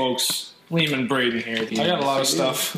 folks, Liam and Braden here. I got a lot of stuff.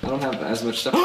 I don't have as much stuff.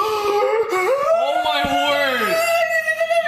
Oh my word!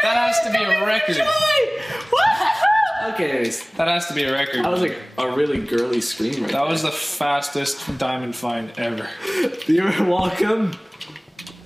That has to be a record. okay, anyways. That has to be a record. That was like a really girly scream right That was the fastest diamond find ever. You're welcome.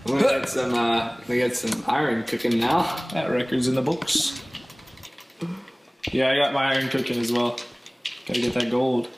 I'm gonna get some, uh, I'm gonna get some iron cooking now. That record's in the books. Yeah, I got my iron cooking as well. Gotta get that gold.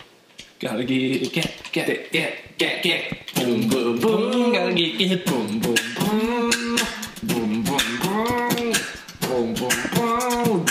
Gotta get, get, get, get, get, get. Boom, boom, boom. Gotta get, get, boom, boom. Boom, boom, boom, boom. Boom, boom, boom.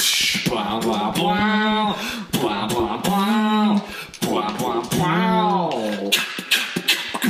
Wow, wow, wow. Wow, wow, wow. Wow, wow, wow.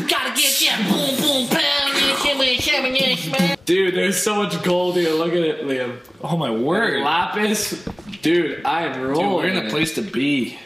Gotta get that boom boom pound, shimmy shimmy yeah, smash. Dude, there's so much gold here. Look at it, Liam. Oh my word. Lapis. Dude, I am rolling. Dude, we're in in a it. place to be.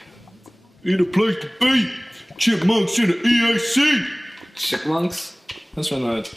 In a place to be. Chipmunks in the EAC. Chipmunks. That's from the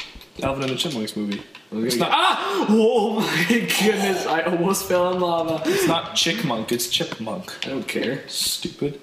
Alvin and the Chipmunks movie. It's not- ah! Oh my goodness! I almost fell in lava. It's not Chickmunk, it's Chipmunk. I don't care. Stupid.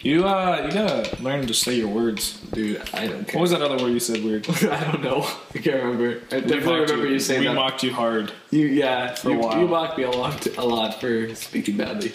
You uh, you gotta learn to say your words. Dude, I don't care. What was that other word you said weird? I don't know. I can't remember. I definitely mocked remember you, saying we that. mocked you hard. you, yeah, for a you, while. you mocked me a lot, a lot for speaking badly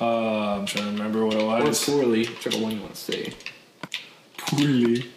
Uh, I'm trying to remember what it or was. poorly, whichever one you want to say. Poorly.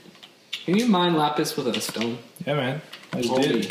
Can you mine lapis with a stone? Yeah, man. I just Roll did. me.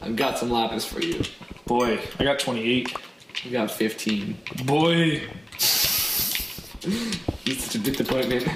I've got some lapis for you. Boy, I got 28. You got 15. Boy. It's such a disappointment.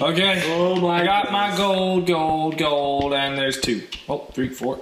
Okay. Oh my I got my gold, gold, gold, and there's two. Oh, three, four,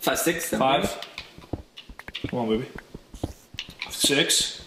Five, six, seven, five. Come on, baby. Six.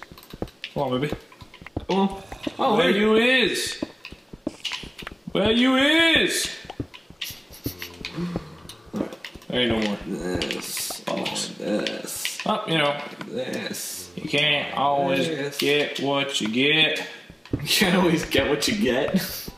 Come on, baby. Oh, oh Where you is? Where you is? There ain't no more. This, oh, this, Oh, you know, this. you can't always Yes. get what you get. You can't always get what you get.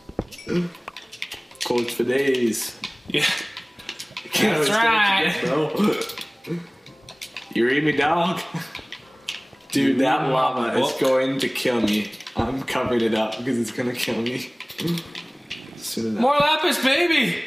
Quotes for days. Yeah. You can't That's always get what you get, bro. You read me, dog? Dude, that lava is going to kill me. I'm covering it up because it's gonna kill me. More lapis, baby!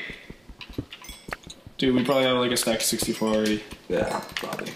Dude, we probably have like a stack of 64 already. Yeah, probably.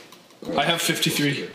I have 53.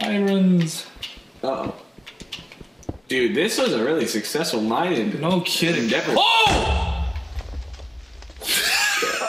Irons. Uh oh. Dude, this was a really successful mining No kidding. endeavor. Oh!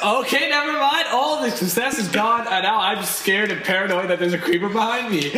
Okay, never mind. All the success is gone, and now I'm scared and paranoid that there's a creeper behind me.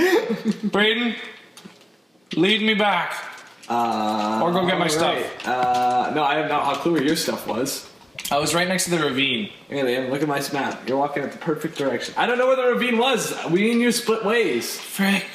Braden, lead me back. Uh, Or go get my stuff. Uh, no, I have not how clue where your stuff was. I was right next to the ravine. Hey, Liam, look at my map. You're walking at the perfect direction. I don't know where the ravine was. We and you split ways. Frick.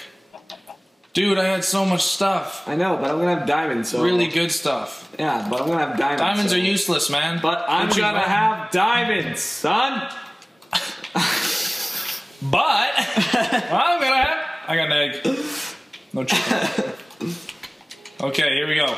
Dude, I had so much stuff. I know, but I'm gonna have diamonds. So Really good stuff. Yeah, but I'm gonna have diamonds. Diamonds so- are useless, man. But I'm Don't gonna have diamonds, son. But I'm gonna have. I got an egg. No chicken. okay, here we go.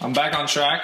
I'm back on track.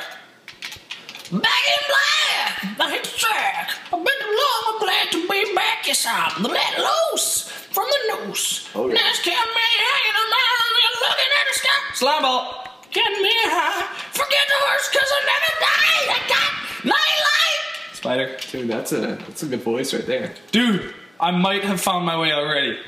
Back in black, back in track. I've been too long, I'm glad to be back. Yes, I'm let loose from the noose. Oh, yeah. Now it's kept me hanging around and looking at the sky. Slime ball. Getting me high. Forget the horse, cause I never die. I got night light. Spider. Dude, that's a that's a good voice right there. Dude, I might have found my way already.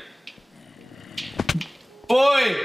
Boy!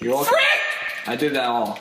You're welcome. Frick! I did that all.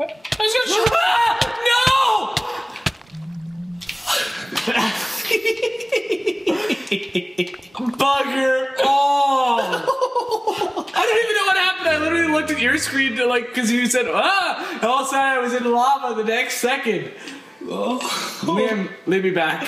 I was gonna ah! Bugger! Oh! I don't even know what happened. I literally looked at your screen to like because you said ah, and all of a sudden I was in lava the next second. no! Liam, lead me back.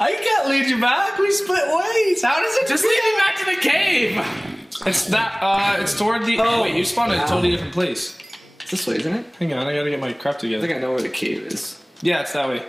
I can't lead you back. We split ways. How does it Just lead me back to the cave. It's that, uh, it's toward the. Oh. wait, you spawned in a totally different place. It's this way, isn't it? Hang on, I gotta get my crap together. I together. think I know where the cave is. Yeah, it's that way.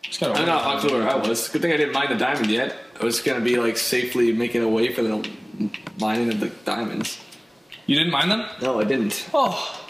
Just gotta I know how clear where I was. Good thing I didn't mine the diamond yet. I was gonna be like safely making a way for the mining of the diamonds. You didn't mind them? No, I didn't. Oh,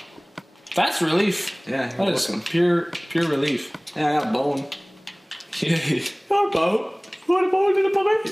that's relief. Yeah, That is welcome. pure, pure relief. Yeah, I got bone. Yay. Got bone. What a bone in a bone.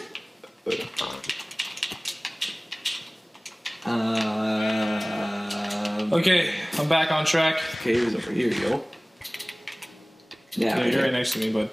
Uh, Okay, I'm back on track. Cave is over here, yo. Yeah, Yeah, you're right next to me, but No,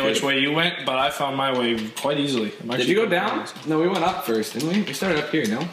I have no not idea okay. which way you went, but I found my way quite easily. Did you go down? No, we went up first, didn't we? We started up here, no?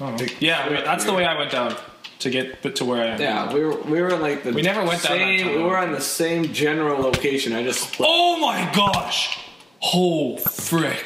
Oh, yeah, we- that's the way I went down to get but to where I am. Yeah, we were we were like the We never went down that same. We were on the same general location. I just Oh my gosh! Oh frick!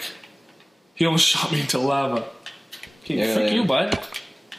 He almost shot me into lava. Okay, Yeah, frick yeah. you, bud.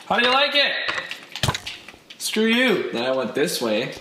How do you like it? Screw you. then I went this way.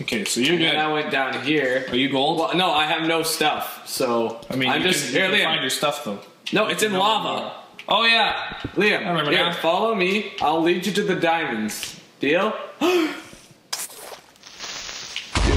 Okay, so you're And then. I went down here. Are you gold? Well, no, I have no stuff. So I mean, I'm you just can, you here, Liam. find your stuff though. no, it's in lava. Oh yeah. Liam, I remember here, now. follow me. I'll lead you to the diamonds. Deal? do,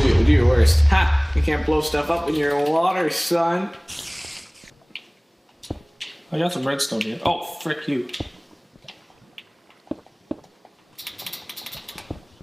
your, do your worst. Ha! You can't blow stuff up in your water, son. I got some redstone here. Oh frick you.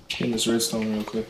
Getting this redstone real quick.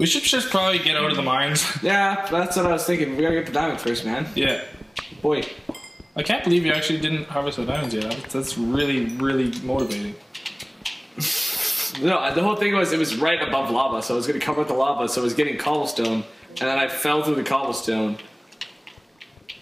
We should just probably get out of the mines. Yeah, that's what I was thinking. We gotta get the diamonds first, man. yeah. Boy. I can't believe you actually didn't harvest the diamonds yet. That's- really, really motivating. No, the whole thing was it was right above lava, so I was gonna cover up the lava, so I was getting cobblestone, and then I fell through the cobblestone.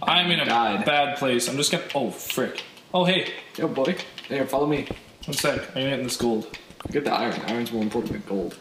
I'm in a Died. bad place. I'm just gonna. Oh, frick. Oh, hey. Yo, boy. Here, follow me. One sec. I'm getting this gold. Get the iron. Iron's more important than gold.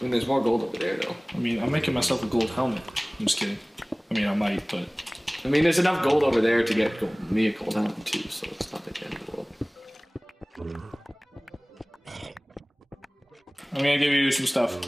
I mean, there's more gold over there, though. I mean, I'm making myself a gold helmet. I'm just kidding. I mean, I might, but. I mean, there's enough gold over there to get gold, me a gold helmet too, so it's not the end of the world. I'm gonna give you some stuff.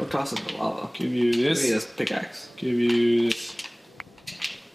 I'll toss it in the lava. Give you this. Give me this. pickaxe. Give you this.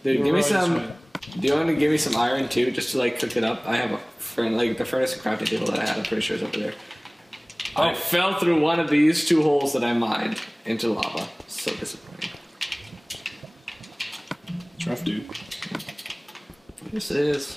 Dude, You're give me some. Do you want to give me some iron too, just to like cook it up? I have a friend, like the furnace and crafting table that I had. I'm pretty sure is over there. I Oh. fell through one of these two holes that I mined into lava. So disappointing. It's rough, dude. This is.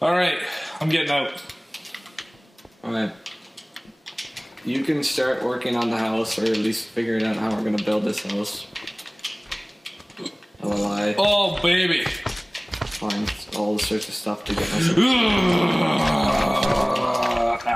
Alright, I'm getting out. Alright. You can start working on the house, or at least figuring out how we're gonna build this house. Oh, baby. find all sorts of stuff to get myself.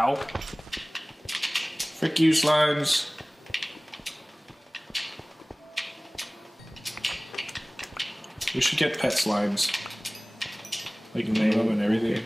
Ow. Frick you, slimes. We should get pet slimes. Like name them and everything.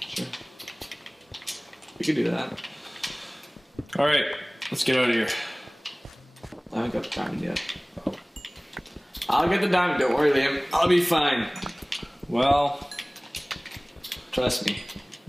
Sure. We could do that. Alright, let's get out of here. I haven't got the diamond yet. I'll get the diamond, don't worry, Liam. I'll be fine. Well, Trust me.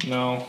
no.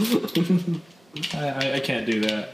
I, I, I can't do that.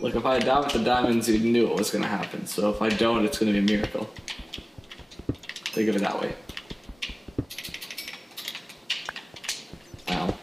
Look, if I die with the diamonds, you knew it was gonna happen. So if I don't, it's gonna be a miracle. Think of it that way. Wow.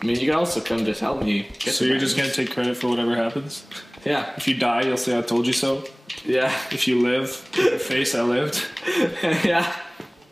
I mean, you can also come just help me. Get So you're just gonna take credit for whatever happens? Yeah. If you die, you'll say I told you so. Yeah. If you live, your face, I lived. yeah.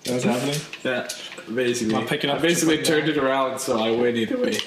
That's happening. Yeah. Basically. I'm picking up I basically chicken turned it around, so I win either way.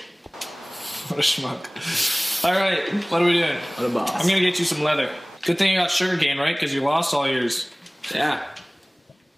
What a schmuck. Alright, what are we doing? What a boss. I'm gonna get you some leather. Good thing you got sugar cane, right? Because you lost all yours. Yeah.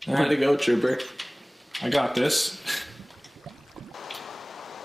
Way to go, trooper. I got this.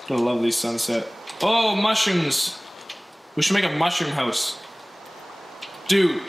What a lovely sunset. Oh, mushrooms! We should make a mushroom house. Dude,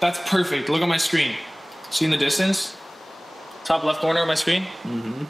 that's perfect. Look at my screen. See in the distance? Top left corner of my screen? Mm-hmm.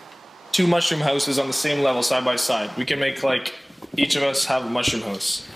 Two mushroom houses on the same level, side by side. We can make, like, each of us have a mushroom house.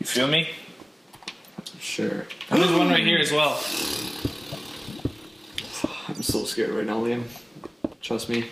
You feel me? Sure. And there's one right here as well. I'm so scared right now, Liam. Trust me.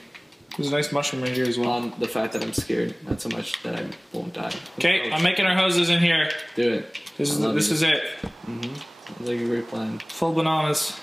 There's a nice mushroom right here as well. On the fact that I'm scared, not so much that I won't die. Okay, I'm making our houses in here. Do it. This is I love this is it. Mm-hmm. Sounds like a great plan. Full bananas.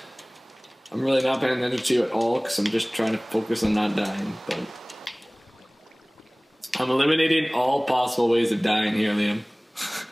I'm really not paying attention to you at all because I'm just trying to focus on not dying. But I'm eliminating all possible ways of dying here, Liam.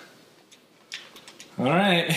All right.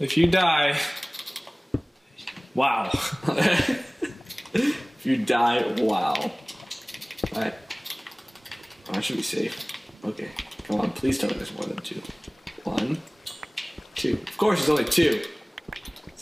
If you die, wow. If you die, wow. Alright. Oh, I should be safe. Okay. Come on, please tell me there's more than two. One, two. Of course, there's only two.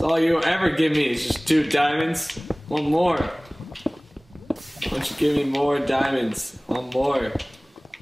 That's all you ever give me is just two diamonds. One more. Why don't you give me more diamonds? One more.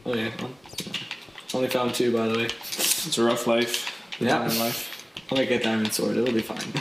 Oh yeah. Only found two by the way. It's a rough life. Yeah. Life. I'll make a diamond sword, it'll be fine.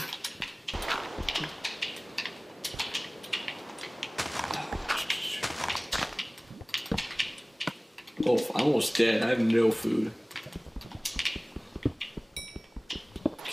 Oh, I'm almost dead. I have no food.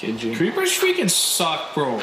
Kid you. Creepers freaking suck, bro.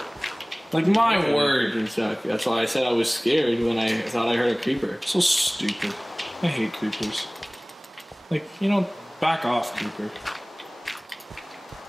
Like my word. Creepers suck. That's why I said I was scared when I thought I heard a creeper. So stupid. I hate creepers. Like, you know, back off, creeper.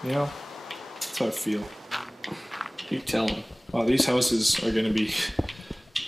You know? That's how I feel. You tell him. Wow, these houses are gonna be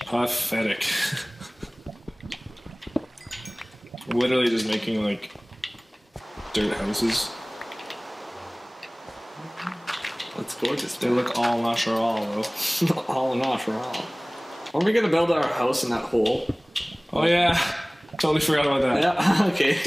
pathetic. Literally just making like dirt houses. That's gorgeous. They look all natural though. all in all for all. Are we gonna build our house in that hole? Oh yeah, totally forgot about that. Yeah, okay.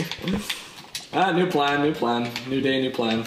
ah, new plan, new plan. New day, new plan.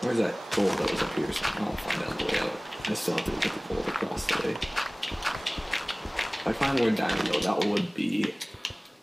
Where's that gold that was up here? So I'll find out the way out. I still have to get the gold across the way. If I find more diamond though, that would be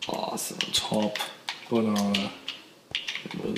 awesome. Top banana.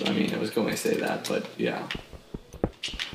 I mean, I was going to say that, but yeah.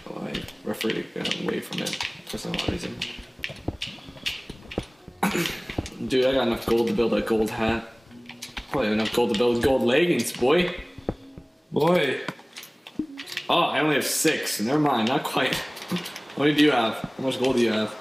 Oh, I referred to away from it for some odd reason. Dude, I got enough gold to build a gold hat. Probably have enough gold to build gold leggings, boy. Boy, Oh, I only have six. Never mind, not quite. What do you have? How much gold do you have?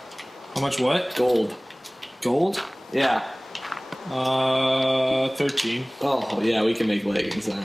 how much what? Gold. Gold? Yeah. Uh, 13. Oh, yeah, we can make leggings then.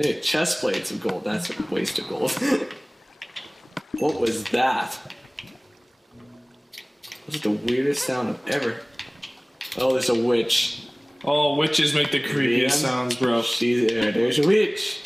Hey, chest plates of gold. That's a waste of gold. what was that? That was the weirdest sound I've ever. Oh, there's a witch. Oh, witches make the creepiest Yeah. sounds, bro. She's there. There's a witch.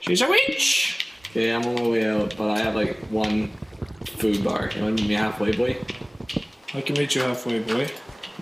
She's a witch! Okay, I'm on my way out, but I have like one food bar. You want to meet me halfway, boy? I can meet you halfway, boy.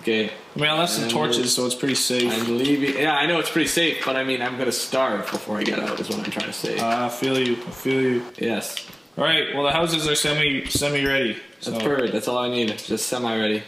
Okay, I mean, I left some torches, so it's pretty safe. I'm leaving. Yeah, I know it's pretty safe, but I mean, I'm gonna starve before I get out. Is what I'm trying to say. Ah, I feel you. I feel you. yes, All right. Well, the houses are semi semi ready. So that's perfect. That's all I need. Just semi-ready.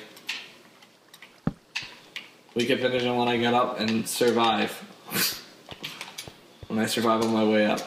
We can finish them when I get up and survive. when I survive on my way up,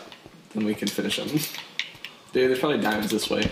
then we can finish them. Dude, there's probably diamonds this way,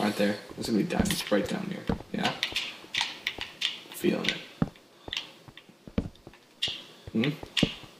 aren't there? There's gonna be diamonds right down here. Yeah. Feeling it. Hmm?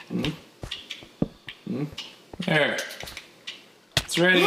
Hmm? Hmm? there. It's ready.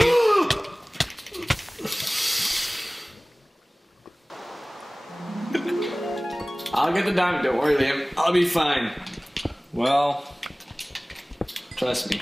I'll get the diamond. Don't worry, Liam. I'll be fine. well, Trust me.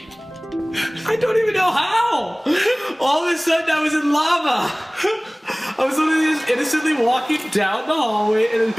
I don't even know how. All of a sudden, I was in lava. I was literally just innocently walking down the hallway and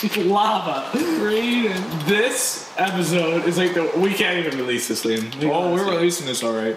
lava. Braden. This episode is like the we can't even release this, Liam. We oh, we're see. releasing this, all right.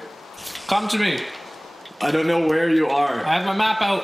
Come to me. I don't know where you are, I have my map out.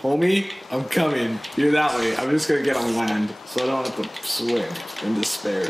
homie. I'm coming. You're that way. I'm just gonna get on land so I don't have to swim in despair.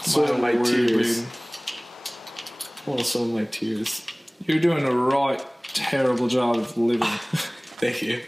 Swim in my word, tears. Braden. Oh, swim in my tears. You're doing a right terrible job of living. Thank you.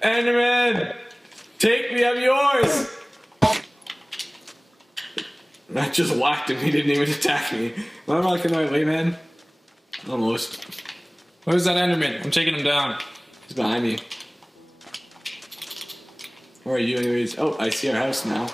Enderman! Take me, I'm yours! I just whacked him, he didn't even attack me. Am I rocking the right way, man? Almost. Where's that Enderman? I'm taking him down. He's behind me. Where are you, anyways? Oh, I see our house now.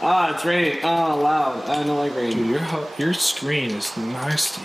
Ah, it's raining. Oh, loud. I don't like rain. Dude, your your screen is nasty.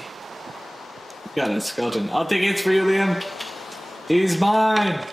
Got a skeleton. I'll take it for you, Liam. He's mine.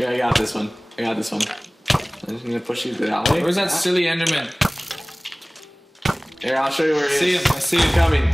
Here, I got this one. I got this one. I'm just gonna push you that way. Where's that silly Enderman? Here, I'll show you where he See is. him. I see him coming.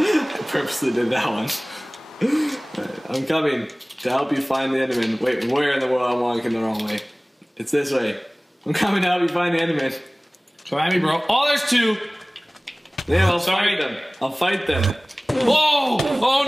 I purposely did that one. Alright, I'm coming to help you find the Enderman. Wait, where in the world am I'm walking the wrong way? It's this way. I'm coming to help you find the Enderman. Come at me, bro. Oh, there's two. Liam, I'll Sorry. fight them. I'll fight them. Whoa! Oh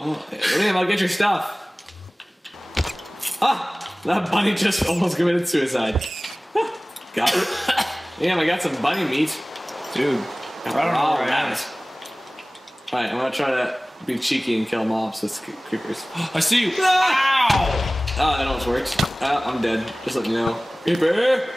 Oh, Liam, I'll get your stuff. Ah, that bunny just almost committed suicide. got it. Liam, I got some bunny meat. Dude, I don't know oh, where man. Alright, I'm gonna try to be cheeky and kill mobs with cre- creepers. I see you. Ah! Ow! Oh, that almost worked. Ah, I'm dead. Just let you know. Creeper!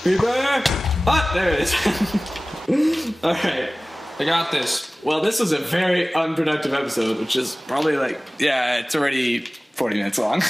Creeper! Ah, there it is. Alright. I got this. Well, this was a very unproductive episode, which is probably like, yeah, it's already 40 minutes long.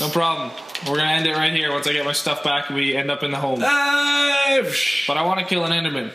No problem. We're gonna end it right here. Once I get my stuff back, we end up in the home. Ah, psh. But I want to kill an Enderman.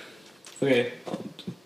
okay,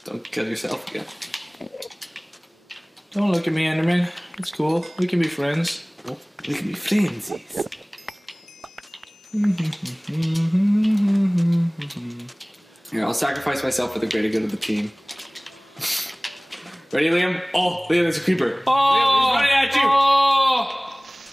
don't kill yourself again. Don't look at me, Enderman. It's cool. We can be friends. We can be friendsies. Here, I'll sacrifice myself for the greater good of the team. Ready, Liam? Oh, Liam, there's a creeper. Oh! Liam, he's running at you. Oh!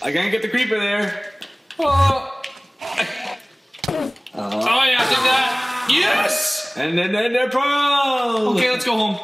I can't get the creeper there. Oh! oh yeah, I did that. Yes! And then, then they're pro. Okay, let's go home.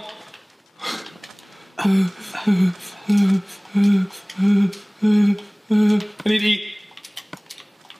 I need to eat.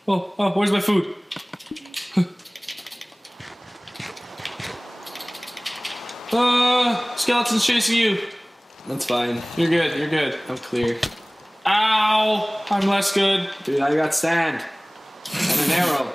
Oh, oh, where's my food? Uh, skeleton's chasing you. That's fine. You're good, you're good. I'm clear. Ow! I'm less good. Dude, I got sand. And an arrow.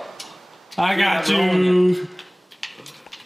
I got Yeah, you.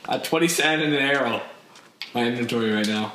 I have 20 sand and an arrow. My inventory right now.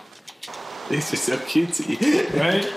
These are so cutesy. Right?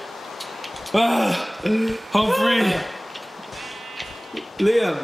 Ah, home free. Liam.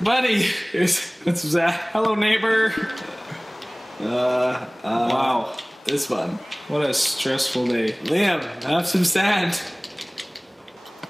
Buddy. Here's what's that? Hello, neighbor. Uh, uh, Wow. This one. What a stressful day. Liam, have some sand.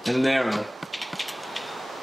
And an arrow.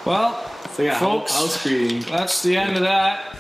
Well, So yeah, Folks. that's the end of that,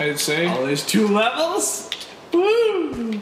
I'd say. Oh, there's two levels? Woo!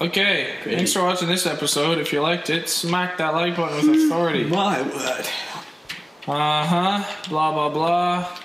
Okay, Great. thanks for watching this episode. If you liked it, smack that like button with authority. My word. Uh huh. Blah blah blah.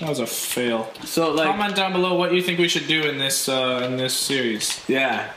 That was a fail. So like Comment down below what you think we should do in this uh, in this series. Yeah.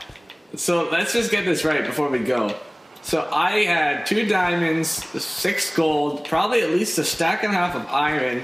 So let's just get this right before we go. So I had two diamonds, six gold, probably at least a stack and a half of iron.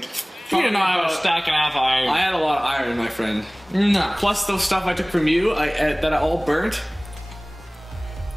You did not have a stack and a half of iron. I had a lot of iron, my friend. Nah. Plus the stuff I took from you, I, uh, that I all burnt.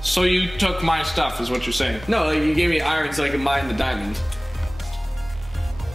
So you took my stuff, is what you're saying? No, like you gave me iron so I could mine the diamond.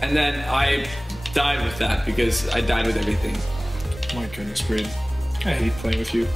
And then I died with that because I died with everything. My goodness, Grid. I hate playing with you.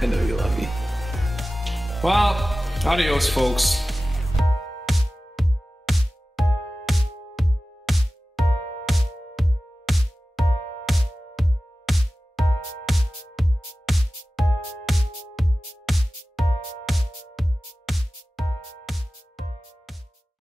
I know you love me. Well, adios, folks.